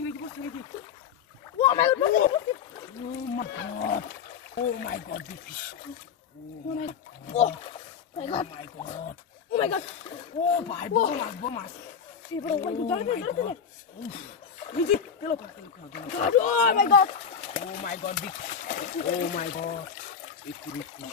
bosnya lagi, bosnya lagi. Oh my god. Oh my god. Oh my god, big fish. Oh my god. Oh my god. Oh my god. Oh my god. Oh, bom mas, bom mas. Eh bro, wait, jangan Oh jangan. God. Oh my god. Oh my god, big. Oh my god. Itu, itu.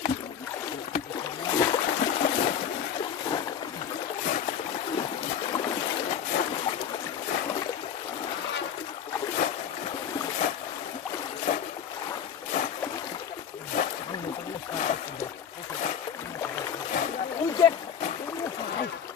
Injek.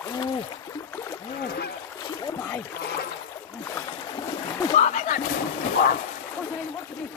Oh, oh my. Oh my god. Oh, bosnya lagi, bosnya lagi.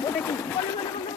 Bosnya lagi. Mana